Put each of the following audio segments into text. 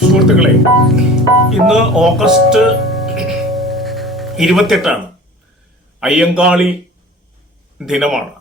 സുഹൃത്തുക്കളെ ഇന്ന് ഓഗസ്റ്റ് ഇരുപത്തെട്ടാണ്. അയ്യങ്കാളി ദിനമാണ്.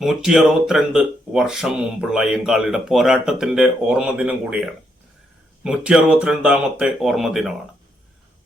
നൂറ്റി അറുപത്തിരണ്ട് വർഷം മുമ്പുള്ള അയ്യങ്കാളിയുടെ പോരാട്ടത്തിന്റെ ഓർമ്മ ദിനം കൂടിയാണ്. നൂറ്റി അറുപത്തിരണ്ടാമത്തെ ഓർമ്മ ദിനമാണ്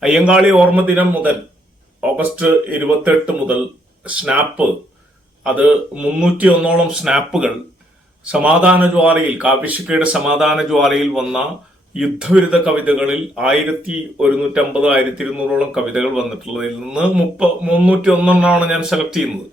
അയ്യങ്കാളി ഓർമ്മ ദിനം മുതൽ ഓഗസ്റ്റ് ഇരുപത്തെട്ട് മുതൽ സ്നാപ്പ് അത് മുന്നൂറ്റി ഒന്നോളം സ്നാപ്പുകൾ സമാധാന ജ്വാലയിൽ കാപ്പിശിക്കയുടെ സമാധാന ജ്വാലയിൽ വന്ന യുദ്ധവിരുദ്ധ കവിതകളിൽ ആയിരത്തി ഒരുന്നൂറ്റമ്പത് ആയിരത്തി ഇരുന്നൂറോളം കവിതകൾ വന്നിട്ടുള്ളതിൽ നിന്ന് മുപ്പ മുന്നൂറ്റി ഒന്നെണ്ണമാണ് ഞാൻ സെലക്ട് ചെയ്യുന്നത്.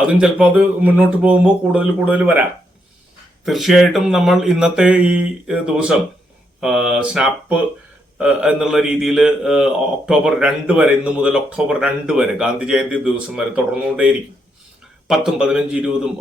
അതും ചിലപ്പോൾ അത് മുന്നോട്ട് പോകുമ്പോൾ കൂടുതൽ കൂടുതൽ വരാം. തീർച്ചയായിട്ടും നമ്മൾ ഇന്നത്തെ ഈ ദിവസം സ്നാപ്പ് എന്നുള്ള രീതിയിൽ ഒക്ടോബർ രണ്ട് വരെ ഇന്ന് മുതൽ ഒക്ടോബർ രണ്ട് വരെ ഗാന്ധി ജയന്തി ദിവസം വരെ തുടർന്നുകൊണ്ടേയിരിക്കും. പത്തും പതിനഞ്ച് ഇരുപതും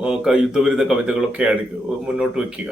യുദ്ധവിരുദ്ധ കവിതകളൊക്കെ ആയിരിക്കും മുന്നോട്ട് വെക്കുക.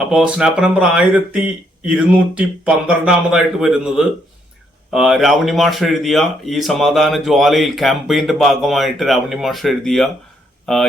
അപ്പോൾ സ്നാപ്പ് നമ്പർ ആയിരത്തി ഇരുന്നൂറ്റി പന്ത്രണ്ടാമതായിട്ട് വരുന്നത് രാവണി മാഷ് എഴുതിയ ഈ സമാധാന ജ്വാലയിൽ ക്യാമ്പയിന്റെ ഭാഗമായിട്ട് രാവണി മാഷ് എഴുതിയ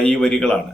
ഈ വരികളാണ്.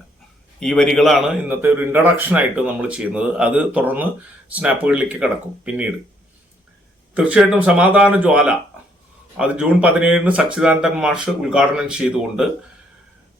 ഈ വരികളാണ് ഇന്നത്തെ ഒരു ഇൻട്രഡക്ഷൻ ആയിട്ട് നമ്മൾ ചെയ്യുന്നത്. അത് തുടർന്ന് സ്നാപ്പുകളിലേക്ക് കടക്കും പിന്നീട്. തീർച്ചയായിട്ടും സമാധാന ജ്വാല അത് ജൂൺ പതിനേഴിന് സച്ചിദാനന്ദൻ മാഷ് ഉദ്ഘാടനം ചെയ്തുകൊണ്ട്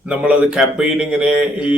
നമ്മളത് ക്യാമ്പയിനിങ്ങിനെ ഈ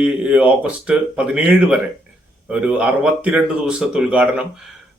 ഓഗസ്റ്റ് പതിനേഴ് വരെ ഒരു അറുപത്തിരണ്ട് ദിവസത്തെ ഉദ്ഘാടനം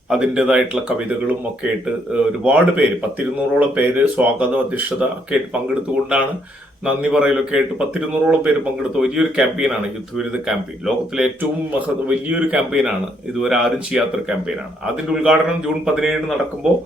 അതിന്റെതായിട്ടുള്ള കവിതകളും ഒക്കെ ആയിട്ട് ഒരുപാട് പേര് പത്തിരുന്നൂറോളം പേര് സ്വാഗതം അധ്യക്ഷത ഒക്കെ ആയിട്ട് പങ്കെടുത്തുകൊണ്ടാണ് നന്ദി പറയലൊക്കെ ആയിട്ട് പത്തിരുന്നൂറോളം പേര് പങ്കെടുത്ത വലിയൊരു ക്യാമ്പയിനാണ് യുദ്ധവിരുദ്ധ ക്യാമ്പയിൻ ലോകത്തിലെ ഏറ്റവും വലിയൊരു ക്യാമ്പയിനാണ് ഇതുവരെ ആരും ചെയ്യാത്തൊരു ക്യാമ്പയിനാണ് അതിന്റെ ഉദ്ഘാടനം ജൂൺ പതിനേഴിന് നടക്കുമ്പോൾ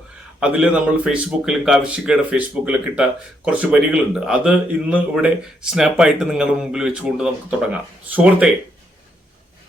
അതിൽ നമ്മൾ ഫേസ്ബുക്കിലും കാവിശിക്കയുടെ ഫേസ്ബുക്കിലൊക്കെ ഇട്ട കുറച്ച് വരികളുണ്ട്. അത് ഇന്ന് ഇവിടെ സ്നാപ്പായിട്ട് നിങ്ങളുടെ മുമ്പിൽ വെച്ചുകൊണ്ട് നമുക്ക് തുടങ്ങാം. സുഹൃത്തെ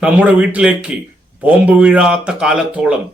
നമ്മുടെ വീട്ടിലേക്ക് ബോംബ് വീഴാത്ത കാലത്തോളം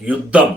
യുദ്ധം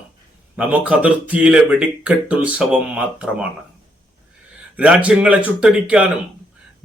നമുക്ക് അതിർത്തിയിലെ വെടിക്കെട്ടുത്സവം മാത്രമാണ്. രാജ്യങ്ങളെ ചുട്ടടിക്കാനും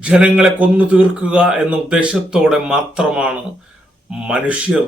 ജനങ്ങളെ കൊന്നു തീർക്കുക എന്ന ഉദ്ദേശത്തോടെ മാത്രമാണ് മനുഷ്യർ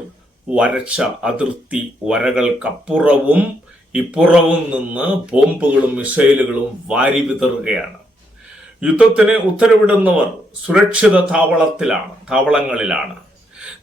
വരച്ച അതിർത്തി വരകൾക്കപ്പുറവും ഇപ്പുറവും നിന്ന് ബോംബുകളും മിസൈലുകളും വാരി വിതറുകയാണ്. യുദ്ധത്തിന് ഉത്തരവിടുന്നവർ സുരക്ഷിത താവളത്തിലാണ് താവളങ്ങളിലാണ്.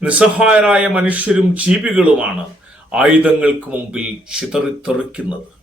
നിസ്സഹായരായ മനുഷ്യരും ജീവികളുമാണ്. ആയുധങ്ങൾക്ക് മുമ്പിൽ ചിതറിത്തെറിക്കുന്നത്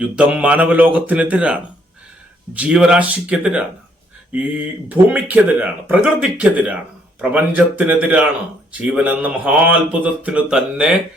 യുദ്ധം മാനവലോകത്തിനെതിരാണ്. ജീവരാശിക്കെതിരാണ്. ഈ ഭൂമിക്കെതിരാണ്. പ്രകൃതിക്കെതിരാണ്. പ്രപഞ്ചത്തിനെതിരാണ്. ജീവൻ എന്ന മഹാത്ഭുതത്തിന് തന്നെ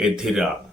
എതിരാണ്.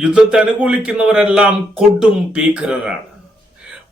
യുദ്ധത്തെ അനുകൂലിക്കുന്നവരെല്ലാം കൊടും ഭീകരരാണ്.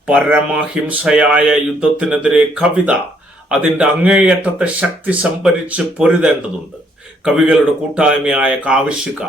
പരമഹിംസയായ യുദ്ധത്തിനെതിരെ കവിത അതിന്റെ അങ്ങേയറ്റത്തെ ശക്തി സംഭരിച്ച് പൊരുതേണ്ടതുണ്ട്. കവികളുടെ കൂട്ടായ്മയായ കാവശ്യക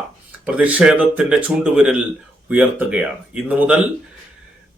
പ്രതിഷേധത്തിന്റെ ചൂണ്ടുവിരൽ ഉയർത്തുകയാണ്. ഇന്നു മുതൽ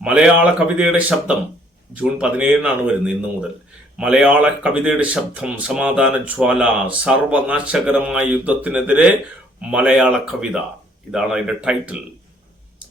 മലയാള കവിതയുടെ ശബ്ദം ജൂൺ പതിനേഴിനാണ് വരുന്നത് ഇന്നു മുതൽ. മലയാള കവിതയുടെ ശബ്ദം സമാധാന ജ്വാല സർവനാശകരമായ യുദ്ധത്തിനെതിരെ മലയാള കവിത. ഇതാണ് അതിന്റെ ടൈറ്റിൽ.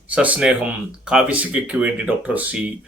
സസ്നേഹം കാവ്യശിക്കു വേണ്ടി ഡോക്ടർ സി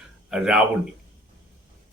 രാവുണ്ണി.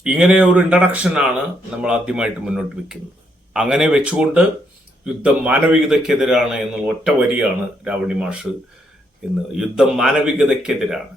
ഇങ്ങനെ ഒരു ഇൻട്രഡക്ഷനാണ് നമ്മൾ ആദ്യമായിട്ട് മുന്നോട്ട് വെക്കുന്നത് അങ്ങനെ വെച്ചുകൊണ്ട് യുദ്ധം മാനവികതയ്ക്കെതിരാണ് എന്നുള്ള ഒറ്റ വരിയാണ് രാവണി മാഷ് ഇന്ന് യുദ്ധം മാനവികതയ്ക്കെതിരാണ്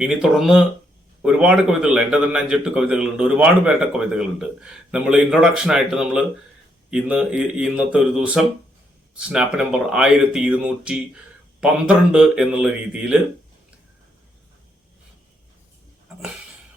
ഇനി തുടർന്ന് ഒരുപാട് കവിതകൾ എന്റെ തന്നെ അഞ്ചെട്ട് കവിതകളുണ്ട്. ഒരുപാട് പേരുടെ കവിതകളുണ്ട്. നമ്മൾ ഇൻട്രൊഡക്ഷൻ ആയിട്ട് നമ്മൾ ഇന്ന് ഇന്നത്തെ ഒരു ദിവസം സ്നാപ്പ് നമ്പർ ആയിരത്തി ഇരുന്നൂറ്റി പന്ത്രണ്ട് എന്നുള്ള രീതിയിൽ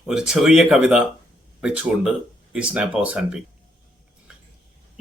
ഒരു ചെറിയ കവിത വെച്ചുകൊണ്ട് ഈ സ്നാപ്പ് അവസാനിപ്പിക്കും.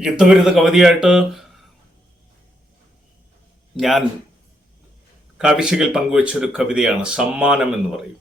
യുദ്ധവിരുദ്ധ കവിതയായിട്ട് ഞാൻ കാവിശികയിൽ പങ്കുവച്ചൊരു കവിതയാണ് സമ്മാനം എന്ന് പറയും.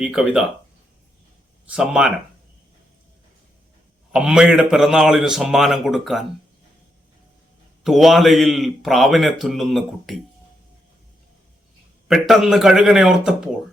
ഈ കവിത സമ്മാനം. അമ്മയുടെ പിറന്നാളിന് സമ്മാനം കൊടുക്കാൻ തുവാലയിൽ പ്രാവിനെ തുന്നുന്ന കുട്ടി. പെട്ടെന്ന് കഴുകനെ ഓർത്തപ്പോൾ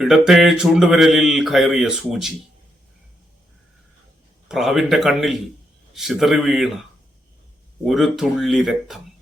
ഇടത്തെ ചൂണ്ടുവിരലിൽ കയറിയ സൂചി. പ്രാവിന്റെ കണ്ണിൽ ചിതറി വീണ ഒരു തുള്ളി രക്തം.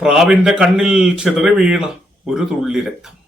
പ്രാവിന്റെ കണ്ണിൽ ചിതറി വീണ ഒരു തുള്ളി രക്തം.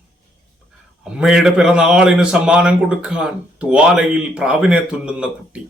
അമ്മയുടെ പിറന്നാളിന് സമ്മാനം കൊടുക്കാൻ തുവാലയിൽ പ്രാവിനെ തുന്നുന്ന കുട്ടി.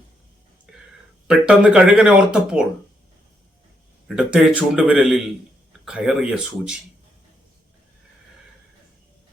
പെട്ടെന്ന് കഴുകനെ ഓർത്തപ്പോൾ ഇടത്തെ ചൂണ്ടുവിരലിൽ കയറിയ സൂചി.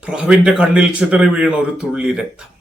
പ്രാവിന്റെ കണ്ണിൽ ചിതറി വീണ ഒരു തുള്ളി രക്തം.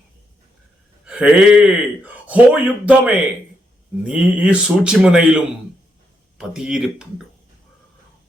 ഹേ ഹോ യുദ്ധമേ. നീ ഈ സൂക്ഷിമുനയിലും പതിയിരിപ്പുണ്ടോ?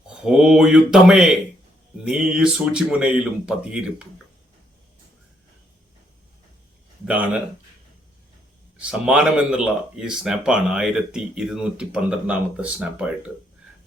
ഹോ യുദ്ധമേ നീ ഈ സൂക്ഷിമുനയിലും പതിയിരിപ്പുണ്ടോ? ഇതാണ് സമ്മാനമെന്നുള്ള ഈ സ്നാപ്പാണ് ആയിരത്തി ഇരുന്നൂറ്റി പന്ത്രണ്ടാമത്തെ സ്നാപ്പായിട്ട്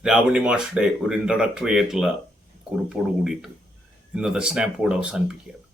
രാവണി മാഷയുടെ ഒരു ഇൻട്രഡക്ടറി ആയിട്ടുള്ള കുറിപ്പോട് കൂടിയിട്ട് ഇന്നത്തെ സ്നാപ്പോട് അവസാനിപ്പിക്കുകയാണ്.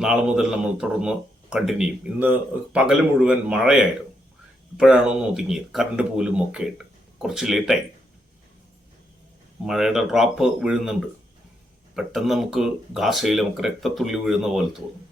നാളെ മുതൽ നമ്മൾ തുടർന്ന് കണ്ടിന്യൂ ചെയ്യും ഇന്ന് പകൽ മുഴുവൻ മഴയായിരുന്നു. ഇപ്പോഴാണ് ഒന്ന് ഒതുങ്ങിയത്. കറണ്ട് പോലും ഒക്കെ ആയിട്ട്. കുറച്ച് ലേറ്റായി മഴയുടെ ഡ്രോപ്പ് വീഴുന്നുണ്ട്. പെട്ടെന്ന് നമുക്ക് ഗാസയിൽ നമുക്ക് രക്തത്തുള്ളി വീഴുന്ന പോലെ തോന്നും.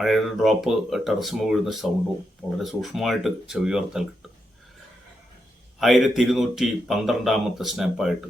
മഴയുടെ ഡ്രോപ്പ് ടെറസുമ വീഴുന്ന സൗണ്ടും വളരെ സൂക്ഷ്മമായിട്ട് ചെവി ഉയർത്താൽ കിട്ടും. ആയിരത്തി ഇരുന്നൂറ്റി പന്ത്രണ്ടാമത്തെ സ്നാപ്പായിട്ട്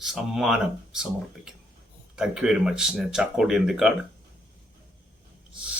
സമ്മാനം സമർപ്പിക്കുന്നു. താങ്ക് യു വെരി മച്ച് ഞാൻ ചാക്കോടി അന്തിക്കാട്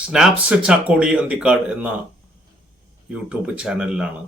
സ്നാപ്സ് ചാക്കോടി അന്തിക്കാട് എന്ന യൂട്യൂബ് ചാനലിലാണ്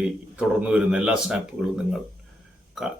ഈ തുടർന്ന് വരുന്ന എല്ലാ സ്നാപ്പുകളും നിങ്ങൾ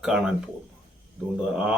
കാണാൻ പോകുന്നു അതുകൊണ്ട് ആ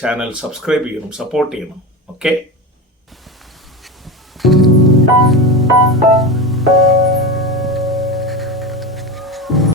ചാനൽ സബ്സ്ക്രൈബ് ചെയ്യണം സപ്പോർട്ട് ചെയ്യണം. ഓക്കെ?